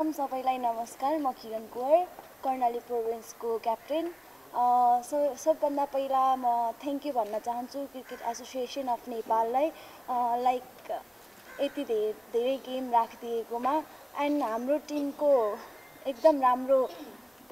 सबैलाई नमस्कार म किरण कुवर कर्णाली प्रोभिन्सको क्याप्टेन। सबभन्दा पहिला म थ्याङ्क यू भन्न चाहन्छु क्रिकेट एसोसिएसन अफ नेपाललाई। लाइक यति धेरै धेरै गेम राखिदिएकोमा। एन्ड हाम्रो टिमको एकदम राम्रो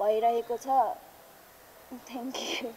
भइरहेको छ। थ्याङ्क यू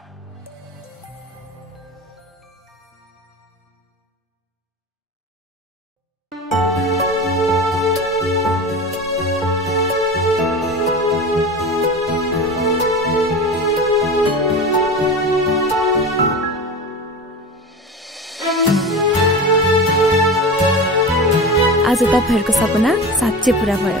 आज तपाईँहरूको सपना साँच्चै पुरा भयो।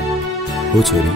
हो छोरी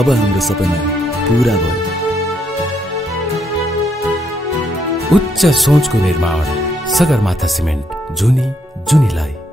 अब हाम्रो सपना पुरा भयो। उच्च सोचको निर्माण सगरमाथा सिमेन्ट जुनी जुनीलाई।